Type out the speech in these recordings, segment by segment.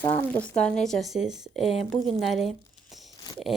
Salam dostlar, necəsiz? E, bu günləri e,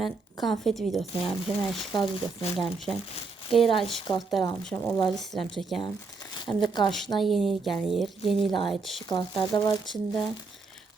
mən konfet videosuna gəlmişəm, yəni şokolad videosuna gəlmişəm. Qeyri-adi şokoladlar almışam, onları istəyirəm çəkəm. Həm də qarşıdan yeni il gəlir, yeni ilə aid şokoladlar da var içində.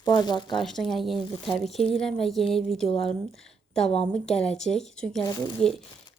Bu arada qarşıdan yəni yeni ili təbrik edirəm və yeni videolarımın davamı gələcək. Çünki yəni bu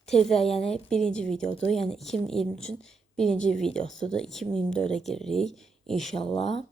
tezə, yəni birinci videodur, yəni 2023-ün birinci videosudur. 2024-ə giririk inşallah.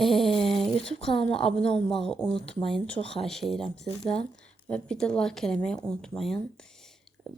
Ee, YouTube kanalıma abone olmağı unutmayın. Çok xahiş edirəm sizdən. Və bir də like eləməyi unutmayın.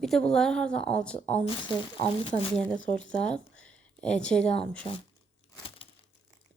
Bir də bunları hardan al almısınız, almısan deyəndə sorsaq, e, şeydən almışam.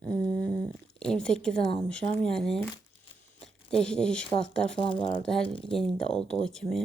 Hmm, 28-dən almışam. Yəni değişik şokoladlar falan var orada. Hər yeni ildə olduğu kimi.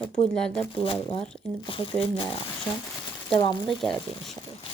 Və bu illərdə bunlar var. İndi baxa görək nələr almışam. Devamı da gələcək inşallah.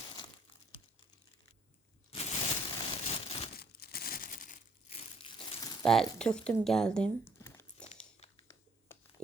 Bəli, tökdüm, gəldim.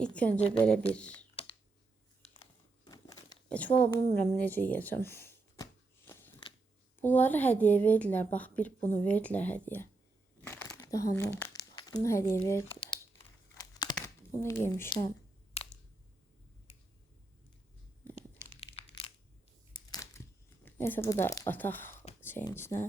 İlk öncə belə bir Heç valla bilmirəm necə yeyəcəm. Bunları hədiyyə verdilər. Bax, bir bunu verdilər hədiyyə. Daha nə? Bunu hədiyyə verdilər. Bunu yemişəm. Neyse bu da ataq şeyin içinə.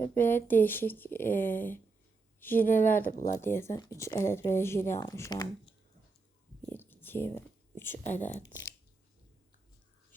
Və belə değişik e, jilelər də bunlar deyəsən. 3 ədəd belə jile almışam. 1, 2 və 3 ədəd.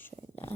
Şöyle.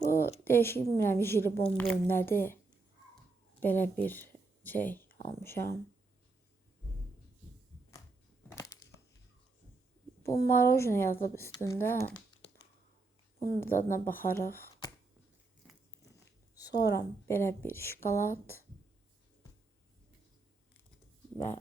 Bu değişik bilmirəm jili nədir. Belə bir şey almışam. Bu marojna yazılıb üstündə. Bunun da dadına baxarıq. Sonra belə bir şokolad və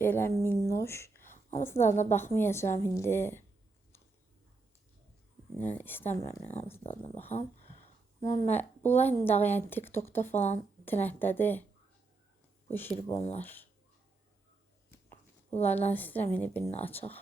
belə minnoş. Hamısı dadına baxmayacağam indi. Yəni istəmirəm yəni hamısı dadına baxam. Amma mən, bunlar indi daha yəni TikTokda falan trenddədir. Bu şirbonlar. Bunlardan istəyirəm indi birini açaq.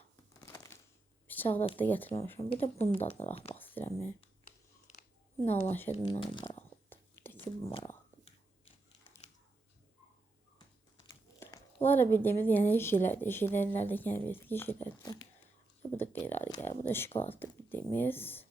Bıçaq da da gətirməmişəm. Bir də bunu dadına baxmaq istəyirəm. yəni. Nə olan şeydən mənə maraqlıdır. Də ki bu maraqlıdır. Bunlar da bildiğimiz yani jilerdi. Jilerlerdeki yani eski jilerdi. Bu da gəlir. Bu da şokoladdır bildiğimiz.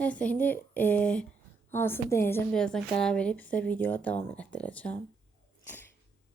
Neyse şimdi e, hansını deneyeceğim. Birazdan karar verip size videoya devam ettireceğim.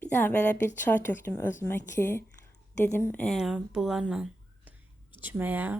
Bir daha böyle bir çay töktüm özüme ki dedim e, bunlarla içmeye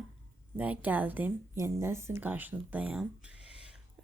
ve geldim. Yeniden sizin karşınızdayım.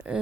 E,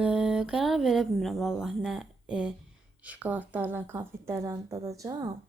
karar verə bilmirəm vallah nə e, şokoladlardan, konfetlərdən dadacağım.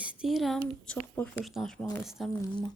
İstəyirəm, çox boş-boş danışmaq da istəmirəm amma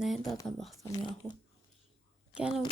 nəyə dadına baxsam yahu? Gəlin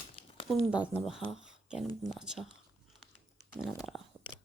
bunun dadına baxaq. Gəlin bunu açaq. Mənə maraqlıdır.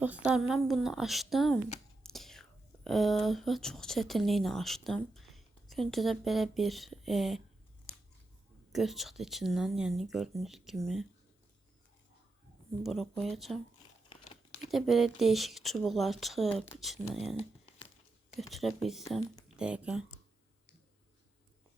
Dostlar, mən bunu açdım. E, və çox çətinliklə açdım. Öncə də belə bir e, göz çıxdı içindən, yəni gördüyünüz kimi. Bura koyacağım. Bir de böyle değişik çubuklar çıxıb içindən, yəni götürə bilsəm dəqiqə.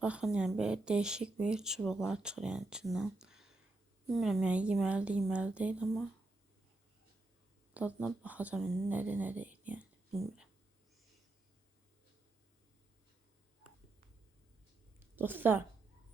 Baxın, yəni belə değişik bir çubuklar çıxır yəni içindən. Bilmirəm, yəni yeməli, yeməli deyil amma dadına baxacağam indi nədir, nə deyil, yəni bilmirəm. Dostlar,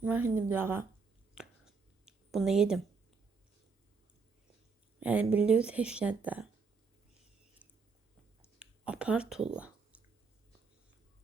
ben şimdi bir ara bunu yedim. Yani bildiğiniz heşlerde apartulla.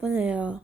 Bu ne ya?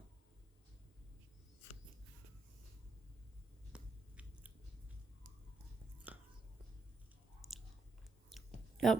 Ya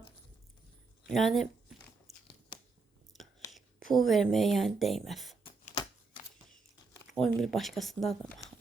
yani pul vermeye yani değmez. Oyun bir başkasında da bakalım.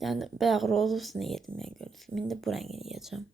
Yani bayağı rozosunu yedim ben gördüm. Şimdi bu rengini yiyeceğim.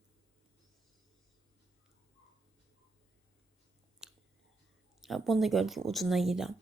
bunu da gördüğünüz ucuna gireceğim.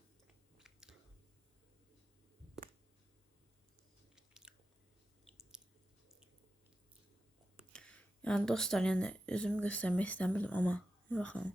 Yani dostlar yani üzüm göstermek istemedim ama bakalım.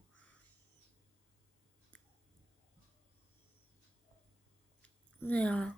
Ne ya?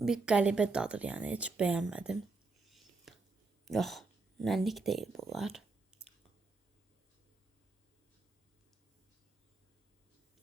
Bir galibet alır yani hiç beğenmedim. Yok mənlik deyil bunlar.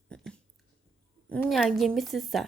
Yani yemişsizsə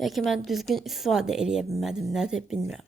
Belki ben düzgün istifadə eləyə bilmədim, nədir bilmirəm.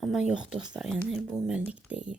Amma yox dostlar, yəni bu mənlik deyil.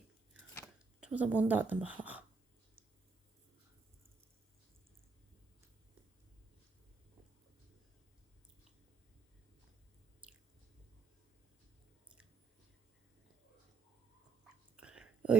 Sonra bunun da adına baxaq.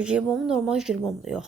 Jirbom normal jirbomdu yok.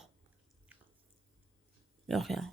Yok ya.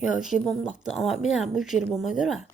Yok jirbom baktı ama bir yani bu jirboma göre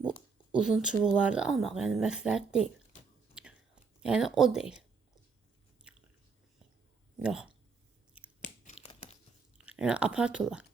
bu uzun çubuklarda almak yani məsləhət değil. Yani o değil. Yok. Yani apartolar.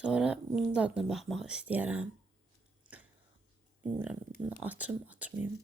Sonra bunun da adına baxmaq istəyirəm. Bilmirəm, bunu açım, açmayım.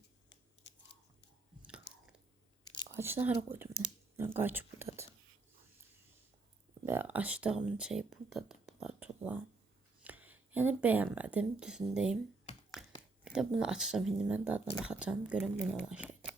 Qaçını hara qoydum mən? Mən qaç buradadır. Və açdığım şey buradadır. Bunlar tulla. Yəni bəyənmədim, düzündəyim. Bir də bunu açsam indi mən dadına baxacağam. Görüm bu nə olan şeydir.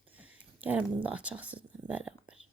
Gəlin bunu da açaq sizlə bərabər.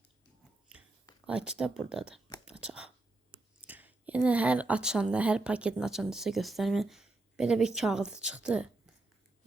Qaç da buradadır. Açaq. Yani her açanda, her paketin açanda size gösterme böyle bir kağıt çıktı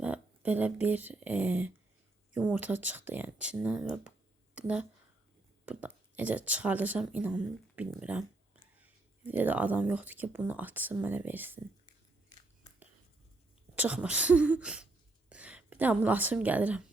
ve böyle bir e, yumurta çıktı yani içinden ve burada burada necə çıxardacağam inanın bilmirəm. Bir də adam yoxdur ki bunu açsın mənə versin. Çıxmır. bir daha bunu açım gəlirəm.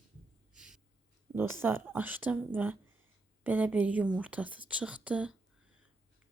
Dostlar açtım və belə bir yumurtası çıxdı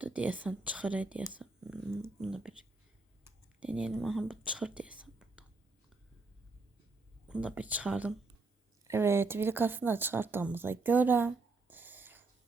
çıktı diyesem çıkar diyesem. Hmm, bunu bir deneyelim. Aha bu çıkar diyesem. Bunu da bir çıkardım. Evet vilikasını da çıkarttığımıza göre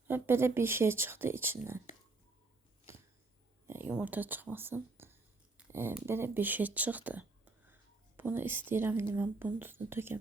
ve böyle bir şey çıktı içinden. E, yumurta çıkmasın. E, böyle bir şey çıktı. Bunu istəyirəm indi mən bunun üstünə tökəm.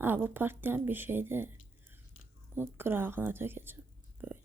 Bu partlayan bir şeydi. Bunu kırağına tökeceğim. Böyle.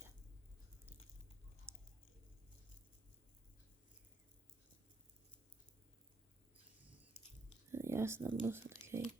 Yarısından bunu dökeyim.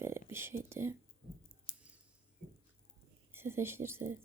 Böyle bir şeydi. Siz seçtirseniz.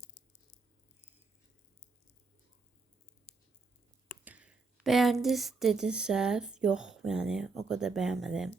Beğendiniz dedinsə, yox, yani o kadar beğenmedim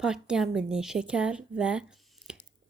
partlayan bildiğin şeker ve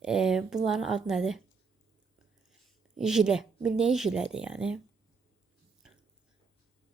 e, bunların adı nedir? Jile. Bildiğin jiledi yani.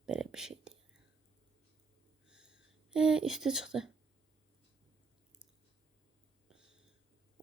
Böyle bir şeydi. E, işte çıktı.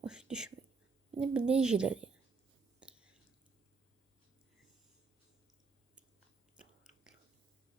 Hoş düşmüyor. Ne bildiğin jiledi yani.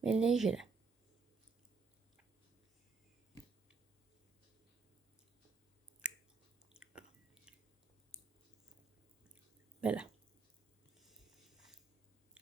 Bildiğin jile. Böyle.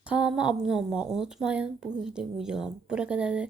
Kanalıma abone olmayı unutmayın. Bu videom buraya kadar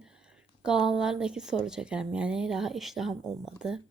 kanallardaki soru çekerim. Yani daha iştahım olmadı.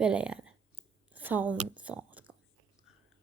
Böyle yani. Sağ olun, sağ olun.